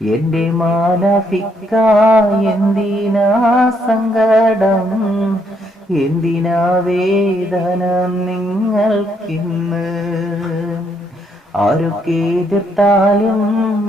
എന്റെ മാനസിക്ക എന്തിനാ സങ്കടം? എന്തിനാ വേദന നിങ്ങൾക്കിന്ന്? ആരൊക്കെ എതിർത്താലും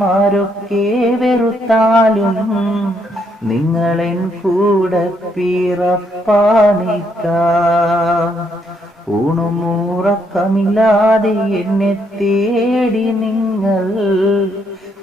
ആരൊക്കെ വെറുത്താലും നിങ്ങളെൻ കൂടെ പിറപ്പാനിക്ക. ഊണുമൂറക്കമില്ലാതെ എന്നെ തേടി നിങ്ങൾ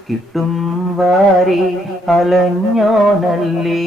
കിട്ടും വാരി അലഞ്ഞോനല്ലേ.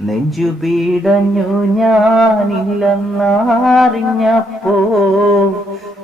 നെഞ്ചു പീടഞ്ഞു ഞാനില്ലെന്നറിഞ്ഞപ്പോ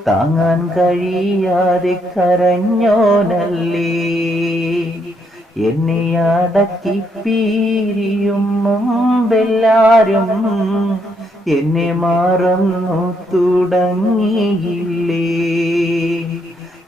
താങ്ങാൻ കഴിയാതെ കരഞ്ഞോനല്ലേ. എന്നെ അടക്കി പീരിയും മുമ്പെല്ലാരും എന്നെ മറന്നു തുടങ്ങിയില്ലേ.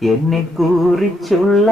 എന്നെ കുറിച്ചുള്ള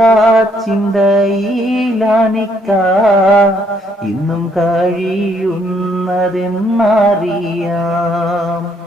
ചിന്തയിലാണിക്ക. ഇന്നും കഴിയുന്നതെന്നറിയാം.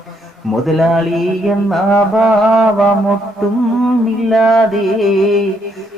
മുതലാളി എന്ന ഭാവമൊട്ടും ഇല്ലാതെ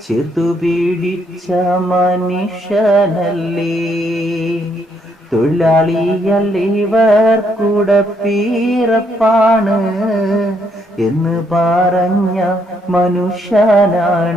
ചേർത്തു പിടിച്ച മനുഷ്യനല്ലേ. തൊഴിലാളിയല്ലേ ഇവർ കൂടെ പീറപ്പാണ്. എന്ന് പറഞ്ഞ മനുഷ്യനാണ്.